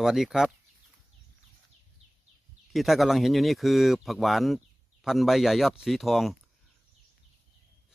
สวัสดีครับ ที่ท่านกำลังเห็นอยู่นี่คือ ผักหวานพันใบใหญ่ยอดสีทอง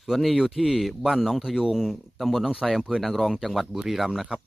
สวนนี้อยู่ที่บ้านหนองทะยงตำบลหนองไทรอำเภอนางรองจังหวัดบุรีรัมย์นะครับ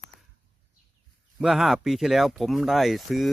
เมื่อห้าปีที่แล้วผมได้ซื้อ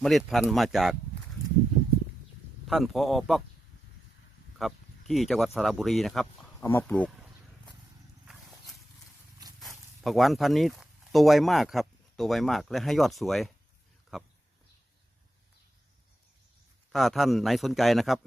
เมล็ดพันธุ์มาจากท่านพออป๊อกครับที่จังหวัดสระบุรีนะครับ เอามาปลูก ผักหวานพันธุ์นี้โตวไวมากครับโตวไวมากและให้ยอดสวยครับ ถ้าท่านไหนสนใจนะครับ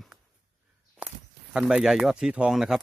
พันใบใหญ่ยอดสีทองนะครับ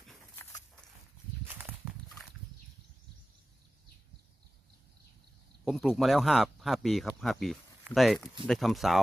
ผมปลูกมาแล้วห้าห้าปีครับห้าปี ได้ได้ทำสาว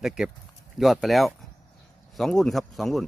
ได้เก็บยอดไปแล้วสองรุ่นครับสองรุ่น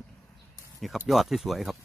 นี่ครับยอดที่สวยครับ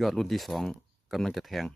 ยอดรุ่นที่สอง กำลังจะแทง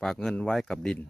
ฝากเงินไว้กับดิน